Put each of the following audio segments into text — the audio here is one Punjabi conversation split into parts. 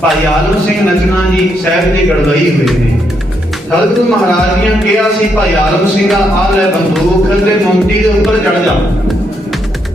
ਭਾਈ ਆਲਮ ਸਿੰਘ ਨਚਨਾ ਜੀ ਸਾਹਿਬ ਦੇ ਗੜਵਈ ਹੋਏ ਨੇ। ਸਤਿਗੁਰੂ ਮਹਾਰਾਜ ਨੇ ਕਿਹਾ ਸੀ, ਭਾਈ ਆਲਮ ਸਿੰਘ ਆ ਲੈ ਬੰਦੂਕ ਤੇ ਮੁੰਡੀ ਦੇ ਉੱਪਰ ਚੜ ਜਾ।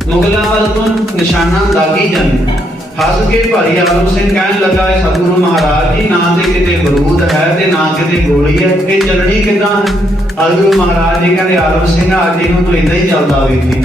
ਮੁਗਲਾਂ ਵੱਲ ਤੋਂ ਨਿਸ਼ਾਨਾ ਦਾਗੀ ਜਾਂਦੇ। ਹੱਸ ਕੇ ਭਾਈ ਆਲਮ ਸਿੰਘ ਕਹਿਣ ਲੱਗਾ, ਇਹ ਸਤਿਗੁਰੂ ਮਹਾਰਾਜ ਜੀ, ਨਾ ਤੇ ਕਿਤੇ ਬਰੂਦ ਹੈ ਤੇ ਨਾ ਕਿਤੇ ਗੋਲੀ ਹੈ। ਇਹ ਚੱਲਣੀ ਕਿਦਾਂ ਸਤਿਗੁਰੂ ਮਹਾਰਾਜ ਜੀ ਕਹਿੰਦੇ, ਆਲਮ ਸਿੰਘ, ਅੱਜ ਇਹਨੂੰ ਤੂੰ ਇਦਾਂ ਹੀ ਚੱਲਦਾ ਵੇਖੀ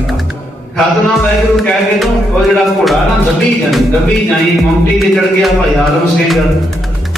ਖਤਨਾ ਵਾਹਿਗੁਰੂ ਕਹਿ ਕੇ ਤੋਂ ਉਹ ਜਿਹੜਾ ਘੋੜਾ ਨਾ ਦੱਬੀ ਜਾਈ ਦੱਬੀ ਜਾਈ ਮੁੰਡੀ ਤੇ ਚੜ ਗਿਆ ਭਾਈ ਆਲਮ ਸਿੰਘ।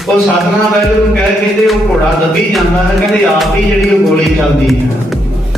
ਉਹ ਸਤਨਾਮ ਵਾਹਿਗੁਰੂ ਕਹਿ ਕੇ ਤੇ ਉਹ ਘੋੜਾ ਦੱਬੀ ਜਾਂਦਾ ਹੈ, ਕਹਿੰਦੇ ਆਪ ਹੀ ਜਿਹੜੀ ਉਹ ਗੋਲੀ ਚੱਲਦੀ ਹੈ।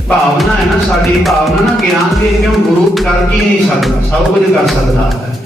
ਭਾਵਨਾ ਹੈ ਨਾ, ਸਾਡੀ ਭਾਵਨਾ ਨਾ ਗਿਆਨ ਦੀ ਕਿਉਂ ਗੁਰੂ ਕਰ ਕੀ ਨਹੀਂ ਸਕਦਾ, ਸਭ ਕੁਝ ਕਰ ਸਕਦਾ ਹੈ।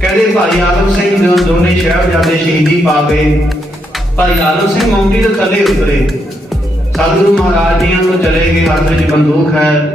ਕਹਿੰਦੇ ਭਾਈ ਆਲਮ ਸਿੰਘ ਜੋ ਦੋਨੇ ਸ਼ਹਿਰ ਜਾਂਦੇ ਸ਼ਹੀਦੀ ਪਾ ਭਾਈ ਆਲਮ ਸਿੰਘ ਮੌਂਟੀ ਦੇ ਥੱਲੇ ਉਤਰੇ। ਸਤਿਗੁਰੂ ਮਹਾਰਾਜ ਜੀ ਨੂੰ ਚਲੇ ਗਏ ਹੱਥ ਵਿੱਚ ਬੰਦੂਕ ਹੈ।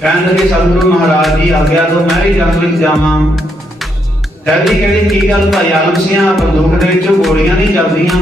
ਕਹਿਣ ਲੱਗੇ ਸਤਿਗੁਰੂ ਮਹਾਰਾਜ ਜੀ ਆਗਿਆ ਤੋਂ ਮੈਂ ਵੀ ਜੰਗ ਵਿੱਚ ਜਾਵਾਂ। ਕਹਿੰਦੀ ਕਹਿੰਦੀ, ਕੀ ਗੱਲ ਭਾਈ? ਆਲਮ ਸਿੰਘ ਬੰਦੂਕ ਦੇ ਵਿੱਚੋਂ ਗੋਲੀਆਂ ਨਹੀਂ ਚੱਲਦੀਆਂ।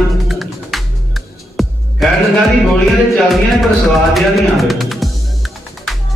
ਕਹਿਣ ਲੱਗਾ ਵੀ ਗੋਲੀਆਂ ਤੇ ਚੱਲਦੀਆਂ ਪਰ ਸਵਾਦ ਜਿਹਾ ਨਹੀਂ ਆਵੇ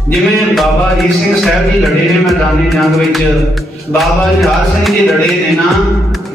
ਜਿਵੇਂ ਬਾਬਾ ਅਜੀਤ ਸਿੰਘ ਸਾਹਿਬ ਜੀ ਲੜੇ ਨੇ ਮੈਦਾਨੀ ਜੰਗ ਵਿੱਚ ਬਾਬਾ ਜੀ ਹਾਰ ਸਿੰਘ ਜੀ ਲੜੇ ਨੇ ਨਾ।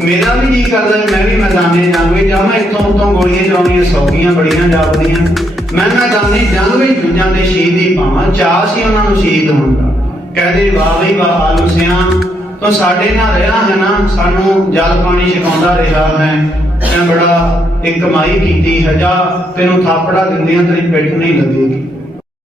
ਮੇਰਾ ਵੀ ਜੀ ਕਰਦਾ ਮੈਂ ਵੀ ਮੈਦਾਨੀ ਜੰਗ ਜਾਵਾਂ ਇੱਥੋਂ ਉੱਥੋਂ ਗੋਲੀਆਂ ਚਲਾਉਣੀਆਂ ਸੌਖੀਆਂ, ਬੜੀਆਂ ਜਾਪਦੀਆਂ। ਮੈਂ ਮੈਦਾਨੀ ਜੰਗ ਵਿੱਚ ਦੂਜਿਆਂ ਦੇ ਸ਼ਹੀਦੀ ਪਾਵਾਂ। ਚਾਹ ਸੀ ਉਹਨਾਂ ਨੂੰ ਸ਼ਹੀਦ ਹੋਣ ਦਾ। ਕਹਿੰਦੇ ਵਾਹ ਬਈ, ਵਾਹ ਆਲਮ ਸਿਆਂ ਤੂੰ ਸਾਡੇ ਨਾਲ ਰਿਹਾ ਹੈ ਨਾ, ਸਾਨੂੰ ਜਲ ਪਾਣੀ ਛਕਾਉਂਦਾ ਰਿਹਾ ਹੈ। ਮੈਂ ਬੜਾ ਇੱਕ ਕਮਾਈ ਕੀਤੀ ਹਜਾ ਤੈਨੂੰ ਥਾਪੜਾ ਦਿੰਦਿਆਂ ਤੇਰੀ ਪਿੱਠ ਨਹੀਂ ਲੱਗੇਗੀ।